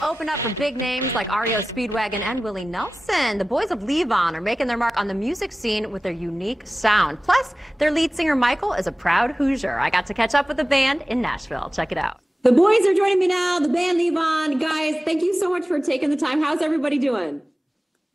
opened up for big names like REO Speedwagon and Willie Nelson. The boys of Levon are making their mark on the music scene with their unique sound. Plus, their lead singer Michael is a proud Hoosier. I got to catch up with the band in Nashville. Check it out. The boys are joining me now, the band Levon. Guys, thank you so much for taking the time. How's everybody doing?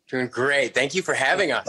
Doing great. Thank you for having us.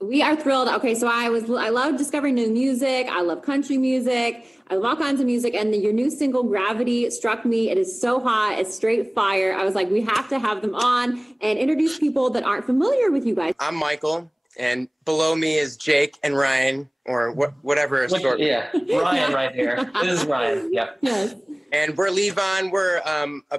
We are thrilled. Okay, so I was I love discovering new music. I love country music. I love all kinds of music. And the, your new single Gravity struck me. It is so hot. It's straight fire. I was like, we have to have them on and introduce people that aren't familiar with you guys. I'm Michael, and below me is Jake and Ryan, or wh- whatever. Which, sort. yeah, Ryan right here. This is Ryan. Yep. Yes. And we're Levon. We're um, a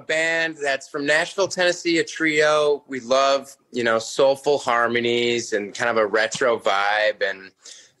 band that's from Nashville, Tennessee, a trio. We love, you know, soulful harmonies and kind of a retro vibe. And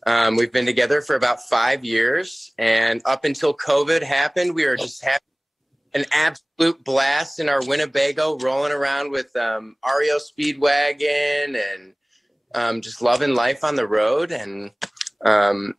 um, we've been together for about five years. And up until COVID happened, we were just having an absolute blast in our Winnebago, rolling around with um, REO Speedwagon and um, just loving life on the road. And um,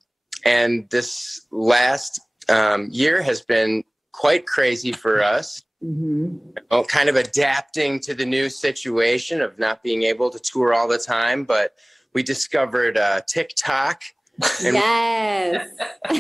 and this last um, year has been quite crazy for us. Mm-hmm. Well, kind of adapting to the new situation of not being able to tour all the time, but we discovered uh, TikTok. And Yes.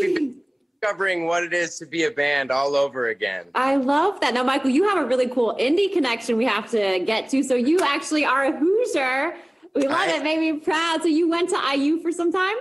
we've been discovering what it is to be a band all over again. I love that. Now, Michael, you have a really cool Indy connection we have to get to. So you actually are a Hoosier. We love I- it. Made me proud. So you went to IU for some time?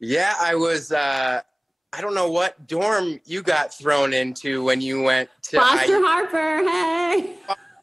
Yeah, I was. Uh, I don't know what dorm you got thrown into when you went to. Foster IU. Harper. Hey.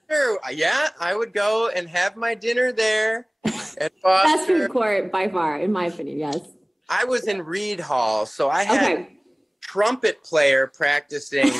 Sure, Yeah, I would go and have my dinner there at Best Foster. food court by far, in my opinion. Yes. I was in Read Hall, so I had Okay. trumpet player practicing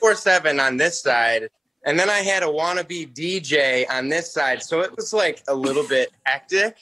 four seven on this side, and then I had a wannabe DJ on this side. So it was like a little bit hectic.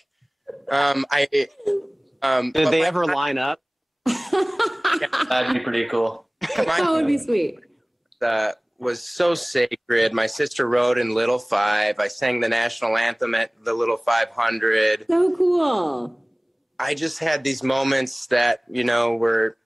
Um, I um, Did but they my- ever line up? That'd be pretty cool. that would be sweet. uh, was so sacred. My sister rode in Little Five. I sang the national anthem at the Little Five Hundred. So cool. I just had these moments that you know were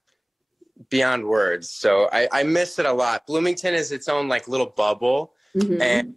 beyond words. So I, I miss it a lot. Bloomington is its own like little bubble, Mhm. and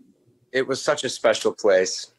it was such a special place.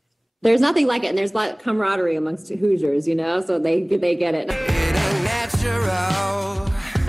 There's nothing like it, and there's a lot of camaraderie amongst Hoosiers, you know, so they they get it.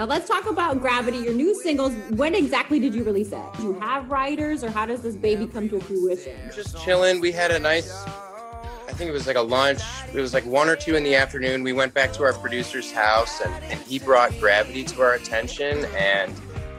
Now let's talk about Gravity, your new singles. When exactly did you release it? Do you have writers, or how does this baby come to fruition? Just chilling. We had a nice. I think it was like a lunch. It was like one or two in the afternoon. We went back to our producer's house, and, and he brought Gravity to our attention, and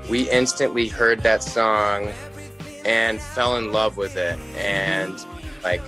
we instantly heard that song and fell in love with it. And like,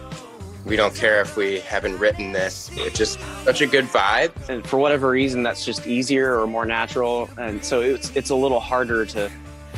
we don't care if we haven't written this. It's just such a good vibe. And for whatever reason, that's just easier or more natural. And so it's it's a little harder to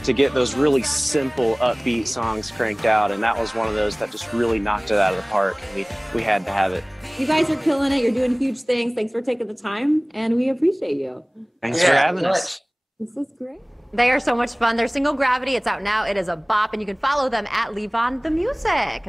to get those really simple, upbeat songs cranked out. And that was one of those that just really knocked it out of the park. We we had to have it. You guys are killing it. You're doing huge things. Thanks for taking the time, and we appreciate you. Thanks for Yeah, having us. This is great. They are so much fun. Their single Gravity, it's out now. It is a bop, and you can follow them at Levon the Music.